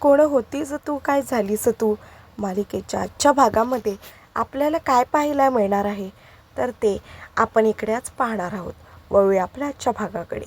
कोण होतीस तू? काय झालीस तू? मालिकेच्या आजच्या भागामध्ये आपल्याला काय पाहायला मिळणार आहे? तर ते आपण इकडेच पाहणार आहोत. वळूया आपल्या आजच्या भागाकडे.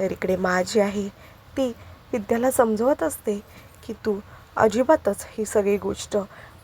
तर इकडे मा जी आहे. ती विद्याला समजवत असते की तू अजिबातच ही सगळी गोष्ट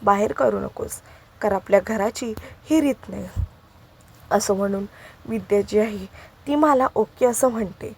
बाहेर करू नकोस कारण आपल्या घराची ही रीत नाही. असं म्हणून विद्या जी आहे ती मला ओके असं म्हणते.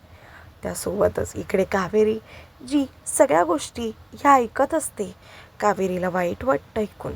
त्यासोबतच इकडे कावेरी जी सगळ्या गोष्टी ह्या ऐकत असते कावेरीला वाईट वाटतं ऐकून.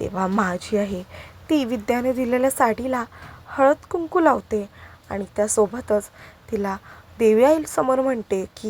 तेव्हा माझी आहे ती विद्याने दिलेल्या साडीला हळद कुंकू लावते आणि त्यासोबतच तिला देवी आई समोर म्हणते की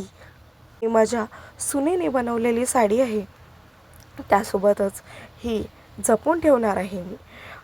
ही माझ्या सुनेने बनवलेली साडी आहे. त्यासोबतच ही जपून ठेवणार आहे मी.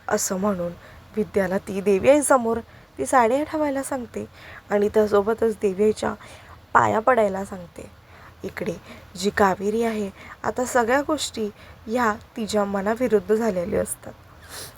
असं म्हणून विद्याला ती देवी आईसमोर ती साडी ठेवायला सांगते आणि त्यासोबतच देवी आईच्या पाया पडायला सांगते. इकडे जी कावेरी आहे आता सगळ्या गोष्टी ह्या तिच्या मनाविरुद्ध झालेल्या असतात.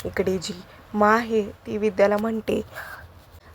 इकडे जी मा आहे ती विद्याला म्हणते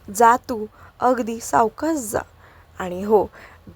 जा तू अगदी सावकाश जा. आणि हो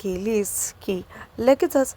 गेलीस की लगेचच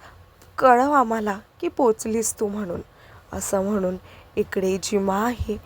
कळव आम्हाला की पोचलीस तू म्हणून. असं म्हणून इकडे जी मा आहे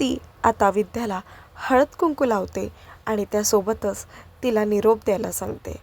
ती आता विद्याला हळद कुंकू लावते आणि त्यासोबतच तिला निरोप द्यायला सांगते.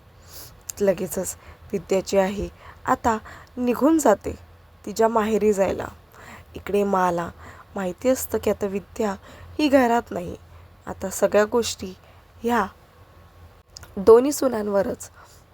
लगेचच विद्याची आहे. आता निघून जाते तिच्या माहेरी जायला. इकडे माला. माहिती असतं की आता विद्या ही घरात नाही. आता सगळ्या गोष्टी ह्या दोन्ही सुनांवरच.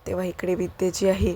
तेव्हा इकडे विद्या जी आहे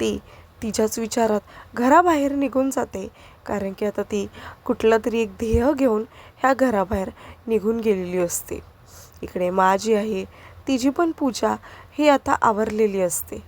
ती तिच्याच विचारात घराबाहेर निघून जाते. कारण की आता ती कुठलं तरी एक ध्येय घेऊन ह्या घराबाहेर निघून गेलेली असते. इकडे मा जी आहे तिची पण पूजा ही आता आवरलेली असते.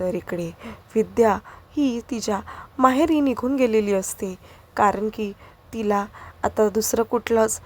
तर इकडे विद्या ही तिच्या माहेरी निघून गेलेली असते. कारण की तिला आता दुसरं कुठलंच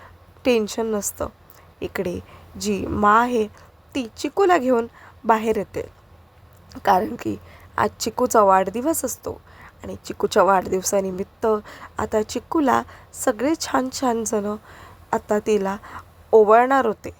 टेन्शन नसतं. इकडे जी मा आहे ती चिकूला घेऊन बाहेर येते. कारण की आज चिकूचा वाढदिवस असतो आणि चिकूच्या वाढदिवसानिमित्त आता चिकूला सगळे छान छान जणं आता तिला ओवाळणार होते.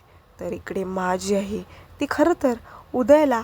तर इकडे मा जी आहे ती खरं तर उदयला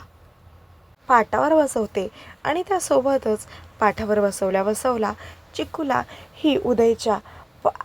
पाटावर बसवते आणि त्यासोबतच पाठावर बसवल्या बसवला चिकूला ही उदयच्या प-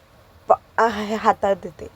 प- हातात देते.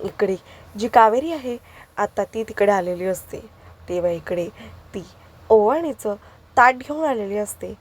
इकडे जी कावेरी आहे आता ती तिकडे आलेली असते. तेव्हा इकडे ती ओवाळणीचं ताट घेऊन आलेली असते.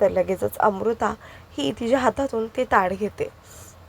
तर लगेचच अमृता ही तिच्या हातातून ते ताट घेते.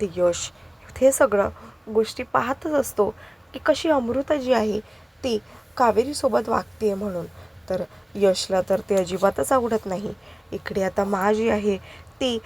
ते यश हे सगळं गोष्टी पाहतच असतो की कशी अमृता जी आहे ती कावेरीसोबत वागते म्हणून. तर यशला तर ते अजिबातच आवडत नाही. इकडे आता मा जी आहे ती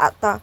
आता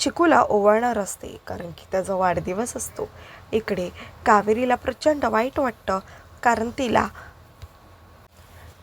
चिकूला ओवाळणार असते कारण की त्याचा वाढदिवस असतो. इकडे कावेरीला प्रचंड वाईट वाटतं कारण तिला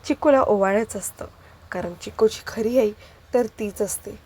चिकूला ओवाळच असतं. कारण चिकूची खरी आई तर तीच असते.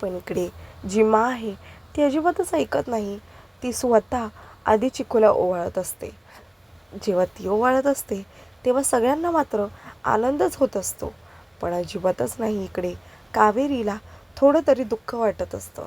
पण इकडे जी मा आहे ती अजिबातच ऐकत नाही. ती स्वतः आधी चिकूला ओवाळत असते. जेव्हा ती ओवाळत असते तेव्हा सगळ्यांना मात्र आनंदच होत असतो. पण अजिबातच नाही इकडे. कावेरीला थोडं तरी दुःख वाटत असतं.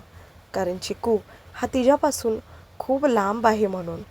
कारण चिकू हा तिच्यापासून खूप लांब आहे म्हणून.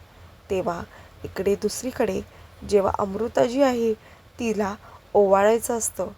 तेव्हा इकडे दुसरीकडे जेव्हा अमृता जी आहे तिला ओवाळायचं असतं.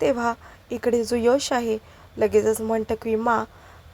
तेव्हा इकडे जो यश आहे लगेचच म्हणतं की मा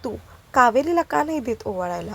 तू कावेरीला का नाही देत ओवाळायला?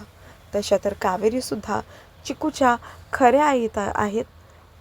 तशा तर कावेरीसुद्धा चिकूच्या खऱ्या आई आहेत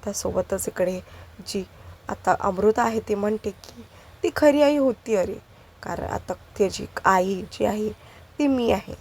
त्यासोबतच इकडे जी आता अमृता आहे ती म्हणते की ती खरी आई होती अरे. कारण आता त्याची आई जी आहे ती मी आहे.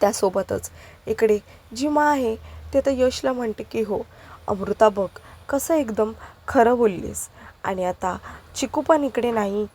त्यासोबतच इकडे जी मा आहे ते तर यशला म्हणते की हो अमृता बघ कसं एकदम खरं बोललीस. आणि आता चिकू पण इकडे नाही.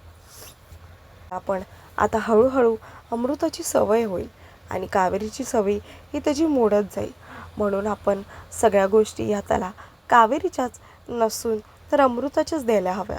आपण आता हळूहळू अमृताची सवय होईल आणि कावेरीची सवय ही त्याची मोडत जाईल. म्हणून आपण सगळ्या गोष्टी या त्याला कावेरीच्याच नसून तर अमृताच्याच द्यायला हव्या.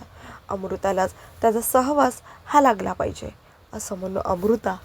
अमृतालाच त्याचा सहवास हा लागला पाहिजे असं म्हणून अमृता.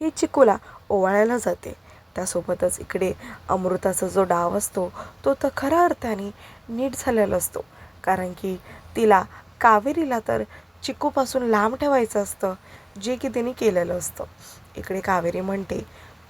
ही चिकूला ओवाळायला जाते. त्यासोबतच इकडे अमृताचा जो डाव असतो तो तर खऱ्या अर्थाने नीट झालेला असतो. कारण की तिला कावेरीला तर चिकूपासून लांब ठेवायचं असतं जे की तिने केलेलं असतं. इकडे कावेरी म्हणते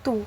तू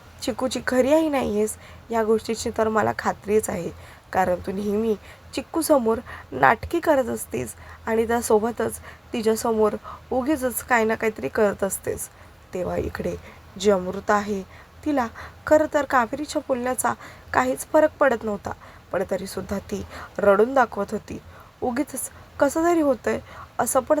चिकूची खरी आई नाही आहेस या गोष्टीची तर मला खात्रीच आहे. कारण तू नेहमी चिक्कूसमोर नाटकी करत असतेस आणि त्यासोबतच तिच्यासमोर उगीचच काही ना काहीतरी करत असतेस. तेव्हा इकडे जी अमृता आहे तिला खरं तर कावेरीच्या बोलण्याचा काहीच फरक पडत नव्हता पण तरीसुद्धा ती रडून दाखवत होती. उगीचच कसं तरी होतंय असं पण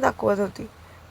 दाखवत होती.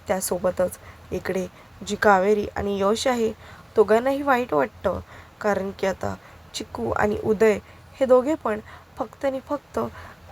त्यासोबतच इकडे जी कावेरी आणि यश आहे दोघांनाही वाईट वाटतं कारण की आता चिकू आणि उदय हे दोघे पण फक्त आणि फक्त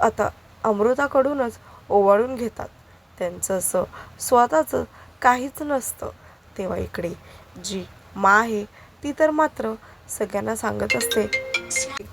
आता अमृताकडूनच ओवाळून घेतात. त्यांचं असं स्वतःचं काहीच नसतं. तेव्हा इकडे जी मा आहे ती तर मात्र सगळ्यांना सांगत असते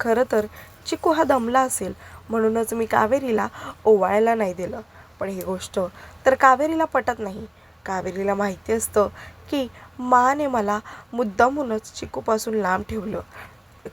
खरं तर चिकू हा दमला असेल म्हणूनच मी कावेरीला ओवाळायला नाही दिलं. पण ही गोष्ट तर कावेरीला पटत नाही. कावेरीला माहिती असतं की माने मला मुद्दामूनच चिकूपासून लांब ठेवलं.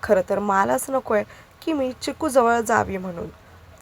खरं तर मालाच नको आहे की मी चिकूजवळ जावी म्हणून.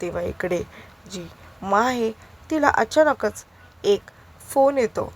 तेव्हा इकडे जी मा आहे तिला अचानकच एक फोन येतो.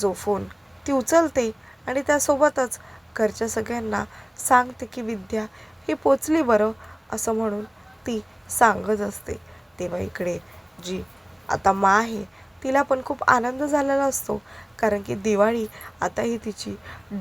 जो फोन ती उचलते आणि त्यासोबतच घरच्या सगळ्यांना सांगते की विद्या ही पोचली बरं असं म्हणून ती सांगत असते. तेव्हा इकडे जी आता मा आहे तिला पण खूप आनंद झालेला असतो कारण की दिवाळी आता ही तिची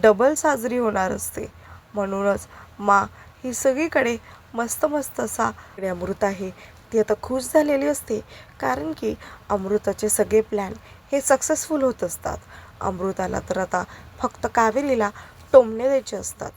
डबल साजरी होणार असते. म्हणूनच मा ही सगळीकडे मस्त मस्त असा अमृत आहे. ती आता खुश झालेली असते कारण की अमृताचे सगळे प्लॅन हे सक्सेसफुल होत असतात. अमृताला तर आता फक्त कावेरीला टोमणे द्यायचे असतात.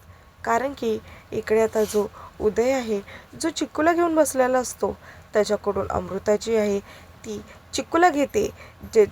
कारण की इकडे आता जो उदय आहे जो चिक्कूला घेऊन बसलेला असतो त्याच्याकडून अमृताची आहे ती चिक्कूला घेते. जे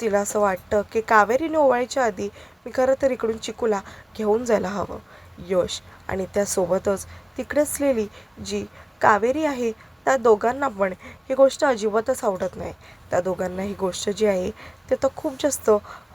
तिला असं वाटतं की कावेरीने ओवाळीच्या आधी मी खरं तर इकडून चिकूला घेऊन जायला हवं. यश आणि त्यासोबतच तिकडे असलेली जी कावेरी आहे त्या दोघांना पण ही गोष्ट अजिबातच आवडत नाही. त्या दोघांना ही गोष्ट जी आहे ते तर खूप जास्त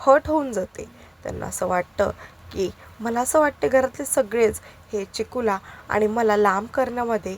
हट होऊन जाते. त्यांना असं वाटतं की मला असं वाटते घरातले सगळेच हे चिकूला आणि मला लांब करण्यामध्ये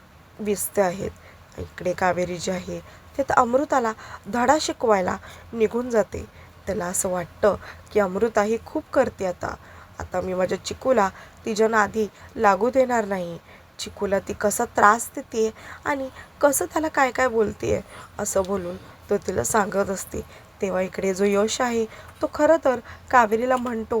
व्यस्त आहेत. इकडे कावेरी जी आहे ते तर अमृताला धडा शिकवायला निघून जाते. त्याला असं वाटतं की अमृता ही खूप करते आता. आता मी माझ्या चिकूला तिच्या नादी लागू देणार नाही. चिकूला ती कसा त्रास देते आणि कसं त्याला काय काय बोलते असं बोलून तो तिला सांगत असते. तेव्हा इकडे जो यश आहे तो खरं तर कावेरीला म्हणतो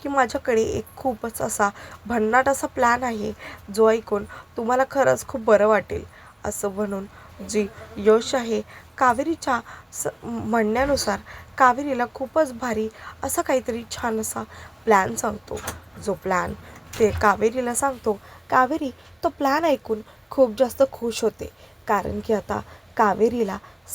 की माझ्याकडे एक खूपच असा भन्नाट असा प्लॅन आहे जो ऐकून तुम्हाला खरंच खूप बरं वाटेल असं म्हणून जी यश आहे कावेरीच्या स म्हणण्यानुसार कावेरीला खूपच भारी असा काहीतरी छान असा प्लॅन सांगतो. जो प्लॅन ते कावेरीला सांगतो. कावेरी तो प्लॅन ऐकून खूप जास्त खुश होते. कारण की आता कावेरीला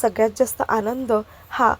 सगळ्यात जास्त आनंद हा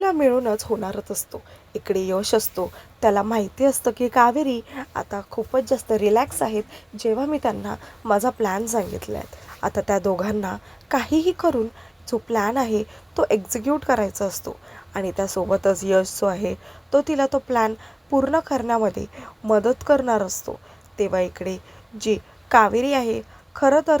ला मिळूनच होणारच असतो. इकडे यश असतो. त्याला माहिती असतं की कावेरी आता खूपच जास्त रिलॅक्स आहेत. जेव्हा मी त्यांना माझा प्लॅन सांगितला आहे आता त्या दोघांना काहीही करून जो प्लॅन आहे तो एक्झिक्यूट करायचा असतो. आणि त्यासोबतच यश जो आहे तो तिला तो प्लॅन पूर्ण करण्यामध्ये मदत करणार असतो. तेव्हा इकडे जी कावेरी आहे खरं तर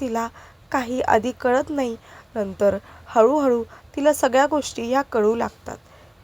तिला काही आधी कळत नाही नंतर हळूहळू तिला सगळ्या गोष्टी या कळू लागतात.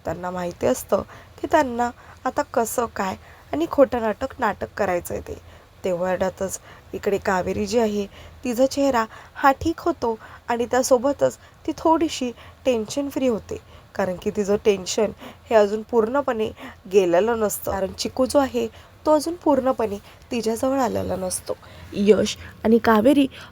त्यांना माहिती असतं की त्यांना आता कसं काय आणि खोटं नाटक नाटक करायचं आहे ते. तेवढ्यातच इकडे कावेरी जी आहे तिचा चेहरा हा ठीक होतो आणि त्यासोबतच ती थोडीशी टेन्शन फ्री होते. कारण की तिचं टेन्शन हे अजून पूर्णपणे गेलेलं नसतं. कारण चिकू जो आहे तो अजून पूर्णपणे तिच्याजवळ आलेला नसतो. यश आणि कावेरी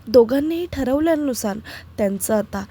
दोघांनीही ठरवल्यानुसार त्यांचं आता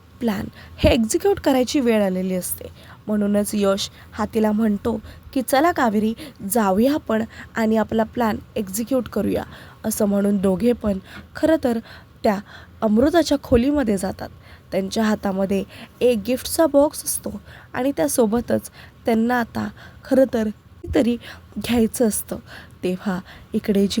प्लॅन हे एक्झिक्यूट करायची वेळ आलेली असते. म्हणूनच यश हा तिला म्हणतो की चला कावेरी जाऊया आपण आणि आपला प्लॅन एक्झिक्यूट करूया. असं म्हणून दोघे पण खरं तर त्या अमृताच्या खोलीमध्ये जातात. त्यांच्या हातामध्ये एक गिफ्टचा बॉक्स असतो आणि त्यासोबतच त्यांना आता खरं तर तरी घ्यायचं असतं. तेव्हा इकडे जी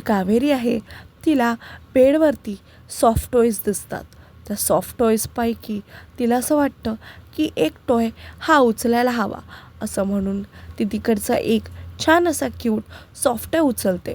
कावेरी आहे तिला बेडवरती सॉफ्ट टॉईज दिसतात. त्या सॉफ्ट टॉईजपैकी तिला असं वाटतं की एक टॉय हा उचलायला हवा असं म्हणून ती तिकडचा एक छान असा क्यूट सॉफ्ट उचलते.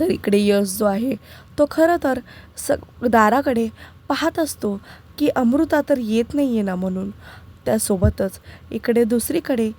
तर इकडे यश जो आहे तो खरं तर स दाराकडे पाहत असतो की अमृता तर येत नाही आहे ना म्हणून. त्यासोबतच इकडे दुसरीकडे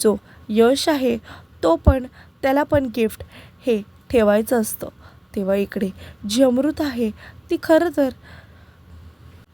जो यश आहे तो पण त्याला पण गिफ्ट हे ठेवायचं असतं. तेव्हा इकडे जी अमृता आहे ती खरं तर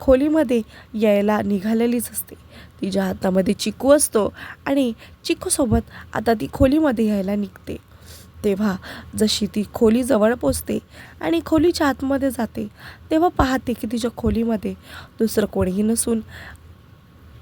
खोलीमध्ये यायला निघालेलीच असते. तिच्या हातामध्ये चिकू असतो आणि चिकूसोबत आता ती खोलीमध्ये यायला निघते. तेव्हा जशी ती खोली जवळ पोचते आणि खोलीच्या आतमध्ये जाते तेव्हा पाहते की तिच्या खोलीमध्ये दुसरं कोणीही नसून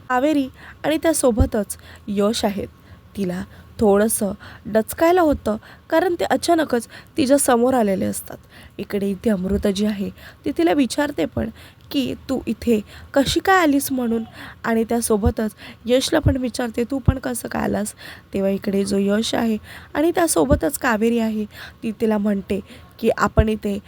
कावेरी आणि त्यासोबतच यश आहेत तिला थोडंसं डचकायला होतं कारण ते अचानकच तिच्या समोर आलेले असतात. इकडे इथे अमृता जी आहे ती तिला विचारते पण की तू इथे कशी काय आलीस म्हणून? आणि त्यासोबतच यशला पण विचारते तू पण कसं काय आलास? तेव्हा इकडे जो यश आहे आणि त्यासोबतच कावेरी आहे. ती तिला म्हणते की आपण इथे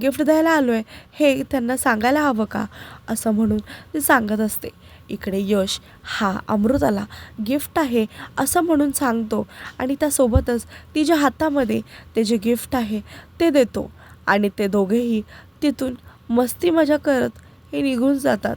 गिफ्ट द्यायला आलो आहे हे त्यांना सांगायला हवं का? असं म्हणून ती सांगत असते. इकडे यश हा अमृताला गिफ्ट आहे असं म्हणून सांगतो. आणि त्यासोबतच तिच्या हातामध्ये ते जे गिफ्ट आहे ते देतो. आणि ते दोघेही तिथून मस्ती मजा करत हे निघून जातात.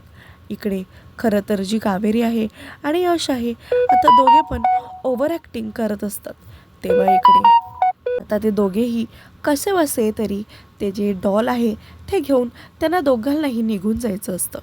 इकडे खरं तर जी कावेरी आहे आणि यश आहे आता दोघे पण ओव्हर ॲक्टिंग करत असतात. तेव्हा इकडे. आता ते दोघेही कसे बसे तरी ते जे डॉल आहे ते घेऊन त्यांना दोघांनाही निघून जायचं असतं.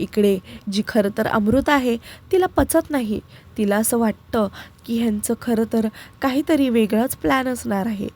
इकडे जी खरं तर अमृत आहे तिला पचत नाही. तिला असं वाटतं की ह्यांचं खरं तर काहीतरी वेगळाच प्लॅन असणार आहे.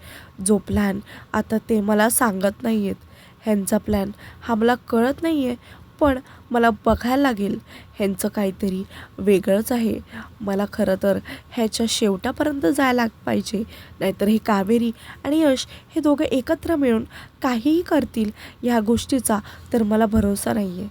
जो प्लॅन आता ते मला सांगत नाही आहेत ह्यांचा प्लॅन हा मला कळत नाही आहे पण मला बघायला लागेल. ह्यांचं काहीतरी वेगळंच आहे. मला खरं तर ह्याच्या शेवटापर्यंत जायला पाहिजे. नाहीतर हे कावेरी आणि यश हे दोघं एकत्र मिळून काहीही करतील ह्या गोष्टीचा तर मला भरोसा नाही आहे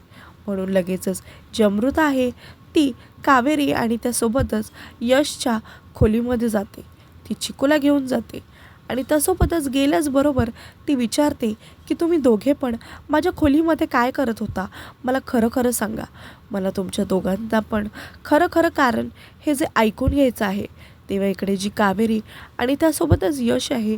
म्हणून लगेचच जी आहे. ती कावेरी आणि त्यासोबतच यशच्या खोलीमध्ये जाते. ती चिकूला घेऊन जाते. आणि त्यासोबतच गेल्याच बरोबर ती विचारते की तुम्ही दोघे पण माझ्या खोलीमध्ये काय करत होता? मला खरं खरं सांगा. मला तुमच्या दोघांना पण खरं खरं कारण हे जे ऐकून घ्यायचं आहे. तेव्हा इकडे जी कावेरी आणि त्यासोबतच यश आहे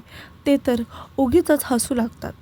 ते तर उगीच हसू लागतात.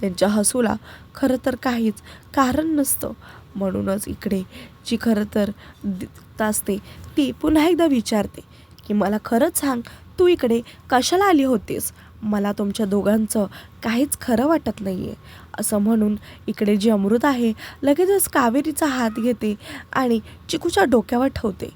त्यांच्या हसूला खरं तर काहीच कारण नसतं. म्हणूनच इकडे जी खरं तर असते ती पुन्हा एकदा विचारते की मला खरंच सांग तू इकडे कशाला आली होतीस? मला तुमच्या दोघांचं काहीच खरं वाटत नाही आहे असं म्हणून इकडे जी अमृत आहे लगेचच कावेरीचा हात घेते आणि चिकूच्या डोक्यावर ठेवते.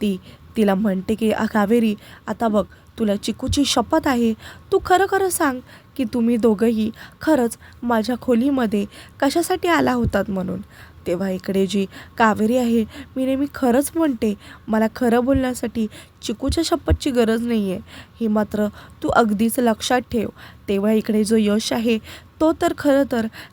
ती तिला म्हणते की "आ, कावेरी आता बघ तुला चिकूची शपथ आहे. तू खरं खरं सांग की तुम्ही दोघंही खरंच माझ्या खोलीमध्ये कशासाठी आला होतात म्हणून. तेव्हा इकडे जी कावेरी आहे मी नेहमी खरंच म्हणते मला खरं बोलण्यासाठी चिकूच्या शपथची गरज नाही आहे ही मात्र तू अगदीच लक्षात ठेव. तेव्हा इकडे जो यश आहे तो तर खरं तर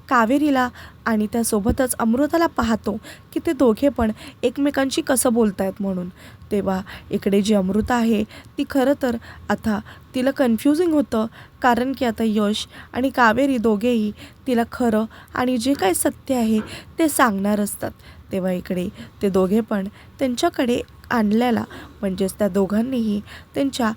कावेरीला आणि त्यासोबतच अमृताला पाहतो की ते दोघे पण एकमेकांशी कसं बोलत आहेत म्हणून. तेव्हा इकडे जी अमृता आहे ती खरं तर आता तिला कन्फ्युजिंग होतं कारण की आता यश आणि कावेरी दोघेही तिला खरं आणि जे काय सत्य आहे ते सांगणार असतात. तेव्हा इकडे ते दोघे पण त्यांच्याकडे आणलेला म्हणजेच त्या दोघांनीही त्यांच्या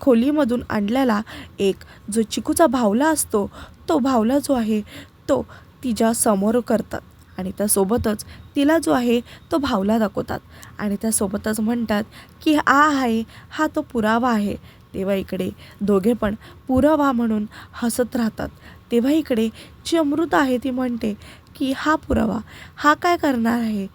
खोलीमधून आणलेला एक जो चिकूचा भावला असतो तो भावला जो आहे तो तिच्या समोर करतात. आणि त्यासोबतच तिला जो आहे तो भावला दाखवतात. आणि त्यासोबतच म्हणतात की हा आहे हा तो पुरावा आहे. तेव्हा इकडे दोघे पण पुरावा म्हणून हसत राहतात. तेव्हा इकडे जी अमृत आहे ती म्हणते की हा पुरावा हा काय करणार आहे?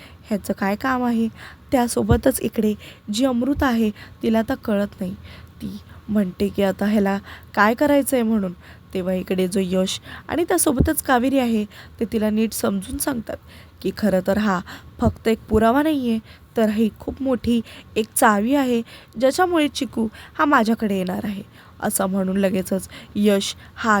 ह्याचं काय काम आहे? त्यासोबतच इकडे जी अमृत आहे तिला आता कळत नाही. ती म्हणते की आता ह्याला काय करायचं आहे म्हणून. तेव्हा इकडे जो यश आणि त्यासोबतच कावेरी आहे ते तिला नीट समजून सांगतात की खरं तर हा फक्त एक पुरावा नाही आहे तर ही खूप मोठी एक चावी आहे ज्याच्यामुळे चिकू हा माझ्याकडे येणार आहे. असं म्हणून लगेचच यश हा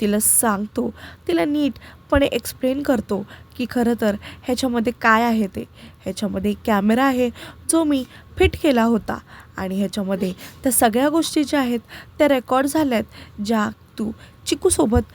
तिला सांगतो. तिला नीटपणे एक्सप्लेन करतो की खरं तर ह्याच्यामध्ये काय आहे ते. ह्याच्यामध्ये एक कॅमेरा आहे जो मी फिट केला होता आणि ह्याच्यामध्ये त्या सगळ्या गोष्टी ज्या आहेत त्या रेकॉर्ड झाल्या आहेत ज्या तू चिकूसोबत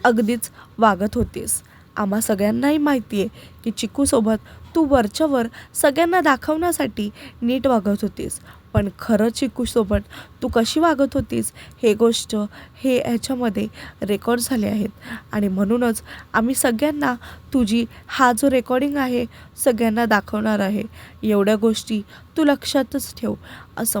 अगदीच वागत होतीस. आम्हा सगळ्यांनाही माहिती आहे की चिकूसोबत तू वरच्यावर सगळ्यांना दाखवण्यासाठी नीट वागत होतीस. पण खरं चिकूसोबत तू कशी वागत होतीस? हे गोष्ट हे ह्याच्यामध्ये रेकॉर्ड झाले आहेत. आणि म्हणूनच आम्ही सगळ्यांना तुझी हा जो रेकॉर्डिंग आहे सगळ्यांना दाखवणार आहे. एवढ्या गोष्टी तू लक्षातच ठेव. असं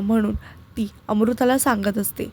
म्हणून ती अमृताला सांगत असते.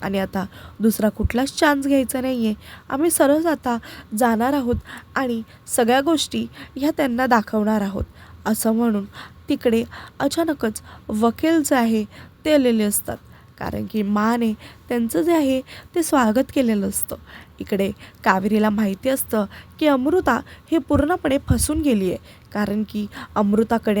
आणि आता दुसरा कुठलाच चान्स घ्यायचा नाही आहे आम्ही सरळ आता जाणार आहोत आणि सगळ्या गोष्टी ह्या त्यांना दाखवणार आहोत. असं म्हणून तिकडे अचानकच वकील जे आहे ते आलेले असतात. कारण की माने त्यांचं जे आहे ते स्वागत केलेलं असतं. इकडे कावेरीला माहिती असतं की अमृता हे पूर्णपणे फसून गेली आहे कारण की अमृताकडे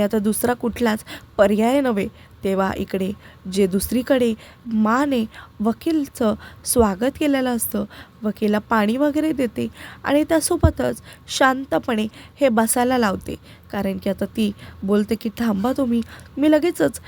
आता दुसरा कुठलाच पर्याय नव्हे. तेव्हा इकडे जे दुसरीकडे माने वकीलचं स्वागत केलेलं असतं वकीलला पाणी वगैरे देते आणि त्यासोबतच शांतपणे हे बसायला लावते. कारण की आता ती बोलते की थांबा तुम्ही. मी लगेचच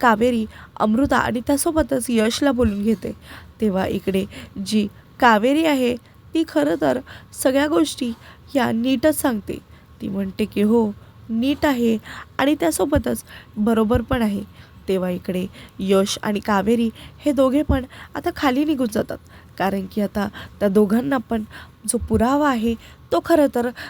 कावेरी अमृता आणि त्यासोबतच यशला बोलून घेते. तेव्हा इकडे जी कावेरी आहे ती खरं तर सगळ्या गोष्टी ह्या नीटच सांगते. ती म्हणते की हो नीट आहे आणि त्यासोबतच बरोबर पण आहे. तेव्हा इकडे यश आणि कावेरी हे दोघे पण आता खाली निघून जातात. कारण की आता त्या दोघांना पण जो पुरावा आहे तो खरं तर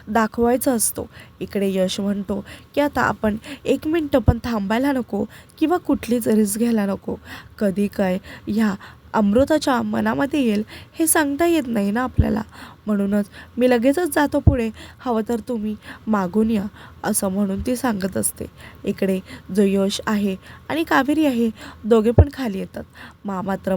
दाखवायचा असतो. इकडे यश म्हणतो की आता आपण एक मिनटं पण थांबायला नको किंवा कुठलीच रिस्क घ्यायला नको. कधी काय ह्या अमृताच्या मनामध्ये येईल हे सांगता येत नाही ना आपल्याला. म्हणूनच मी लगेचच जातो पुढे. हवं तर तुम्ही मागून या असं म्हणून ती सांगत असते. इकडे जो यश आहे आणि कावेरी आहे दोघे पण खाली येतात. मा मात्र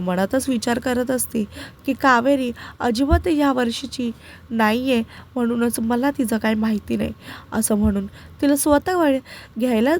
मनातच विचार करत असते की कावेरी अजिबात या वर्षीची नाही आहे म्हणूनच मला तिचं काही माहिती नाही. असं म्हणून तिला स्वतः वेळ घ्यायला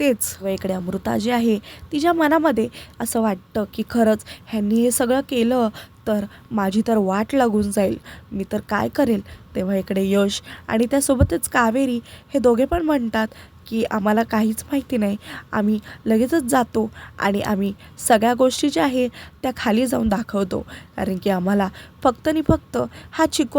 तेच. व इकडे अमृता जी आहे तिच्या मनामध्ये असं वाटतं की खरंच ह्यांनी हे सगळं केलं तर माझी तर वाट लागून जाईल. मी तर काय करेल? तेव्हा इकडे यश आणि त्यासोबतच कावेरी हे दोघे पण म्हणतात की आम्हाला काहीच माहिती नाही. आम्ही लगेचच जातो आणि आम्ही सगळ्या गोष्टी ज्या आहे त्या खाली जाऊन दाखवतो. कारण की आम्हाला फक्त आणि फक्त हा चिकू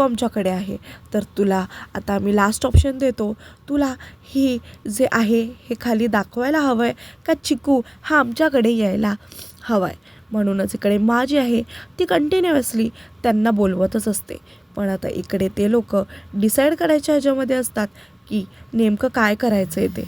आमच्याकडे आहे. तर तुला आता आम्ही लास्ट ऑप्शन देतो. तुला ही जे आहे हे खाली दाखवायला हवं आहे का चिकू हा आमच्याकडे यायला हवा आहे म्हणूनच इकडे मा जी आहे ती कंटिन्युअसली त्यांना बोलवतच असते. पण आता इकडे ते लोक डिसाईड करायच्या ह्याच्यामध्ये असतात की नेमकं काय करायचं आहे ते.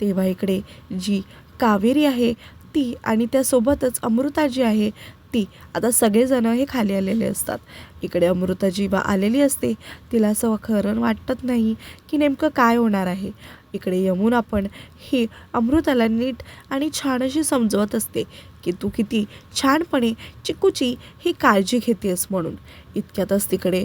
तेव्हा इकडे जी कावेरी आहे ती आणि त्यासोबतच अमृता जी आहे ती आता सगळेजण हे खाली आलेले असतात. इकडे अमृता जी बा आलेली असते. तिला असं खरं वाटत नाही की नेमकं काय होणार आहे. इकडे यमून आपण हे अमृताला नीट आणि छान अशी समजवत असते की तू किती छानपणे चिकूची ही काळजी घेतेस म्हणून. इतक्यातच तिकडे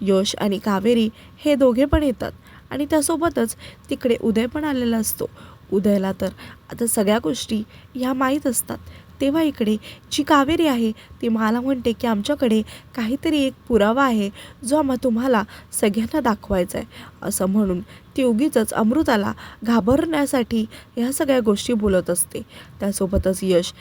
यश आणि कावेरी हे दोघे पण येतात. आणि त्यासोबतच तिकडे उदय पण आलेला असतो. उदयला तर आता सगळ्या गोष्टी ह्या माहीत असतात. तेव्हा इकडे जी कावेरी आहे ती मला म्हणते की आमच्याकडे काहीतरी एक पुरावा आहे जो आम्हा तुम्हाला सगळ्यांना दाखवायचा आहे. असं म्हणून ती उगीच अमृताला घाबरण्यासाठी ह्या सगळ्या गोष्टी बोलत असते. त्यासोबतच यश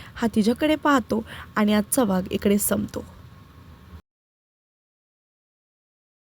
हा तिच्याकडे पाहतो आणि आजचा भाग इकडे संपतो.